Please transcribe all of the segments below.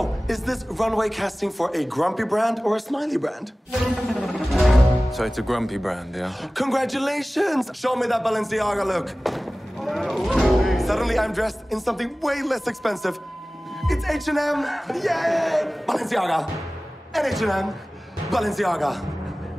So, is this runway casting for a grumpy brand or a smiley brand? So it's a grumpy brand, yeah? Congratulations! Show me that Balenciaga look. Suddenly I'm dressed in something way less expensive. It's H&M! Yay! Balenciaga! And H&M! Balenciaga!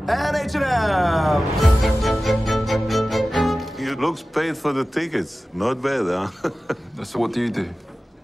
And H&M! It looks paid for the tickets. Not bad, huh? So what do you do?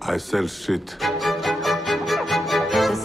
I sell shit.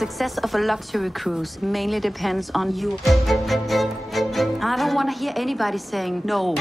The success of a luxury cruise mainly depends on you. I don't want to hear anybody saying no.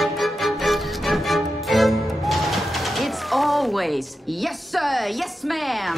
It's always, yes, sir, yes, ma'am.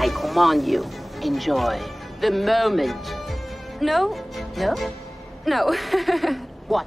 I command you, enjoy the moment. No, No? no, What?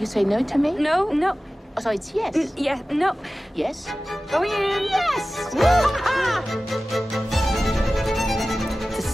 You say no to me? no, no. Oh, so it's yes. N- Yeah, no. Yes? Oh, Going in.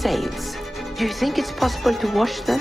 Sails. Do you think it's possible to wash them?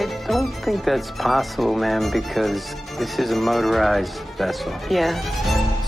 I don't think that's possible, ma'am, because this is a motorized vessel. Yeah.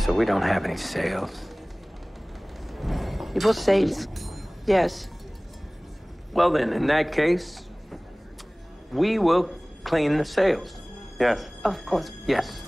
So we don't have any sails. It was sails. Yes. Well, then, in that case, we will clean the sails. Yes. Of course. Yes.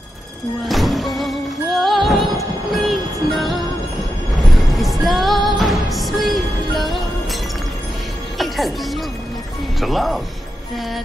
To love. A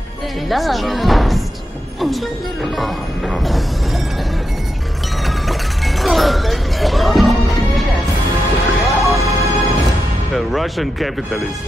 oh, Russian capitalist.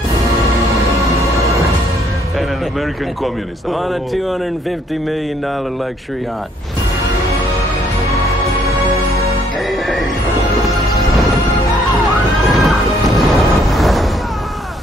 And an American communist. On a $250 million luxury yacht.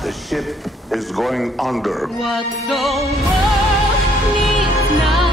The ship is going under. What the world needs now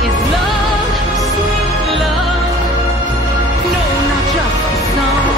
is love, sweet love. No, not just a song,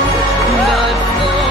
but for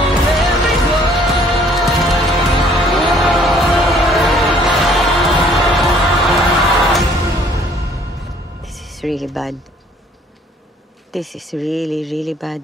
everyone. This is really bad. This is really, really bad.